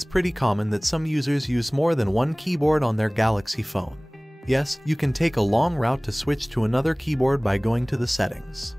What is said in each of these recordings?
it's pretty common that some users use more than one keyboard on their Galaxy phone. Yes, you can take a long route to switch to another keyboard by going to the settings.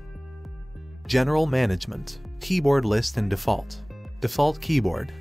General Management, Keyboard List and Default, Default Keyboard,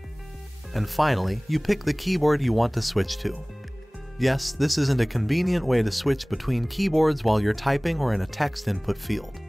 and finally, you pick the keyboard you want to switch to. Yes, this isn't a convenient way to switch between keyboards while you're typing or in a text input field.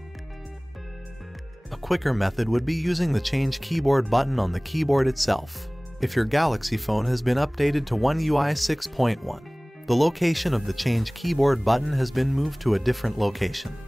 A quicker method would be using the Change Keyboard button on the keyboard itself. If your Galaxy phone has been updated to One UI 6.1, the location of the Change Keyboard button has been moved to a different location.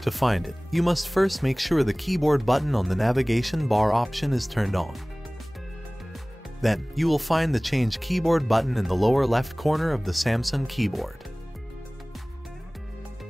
To find it, you must first make sure the keyboard button on the navigation bar option is turned on. Then, you will find the Change Keyboard button in the lower left corner of the Samsung keyboard.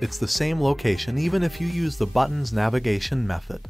It's the same location even if you use the button's navigation method.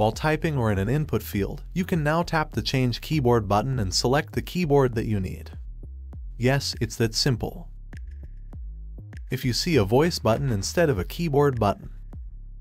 While typing or in an input field, you can now tap the Change Keyboard button and select the keyboard that you need. Yes, it's that simple. If you see a voice button instead of a keyboard button,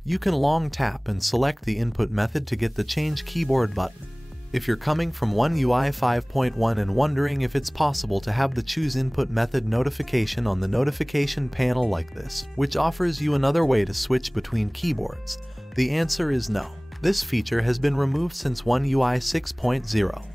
you can long tap and select the input method to get the Change Keyboard button. If you're coming from One UI 5.1 and wondering if it's possible to have the Choose Input Method notification on the notification panel like this, which offers you another way to switch between keyboards, the answer is no. This feature has been removed since One UI 6.0.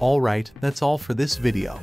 Alright, that's all for this video.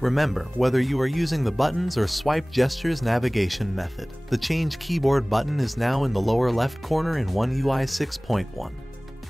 Remember, whether you are using the buttons or swipe gestures navigation method, the Change Keyboard button is now in the lower left corner in One UI 6.1.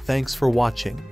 Thanks for watching.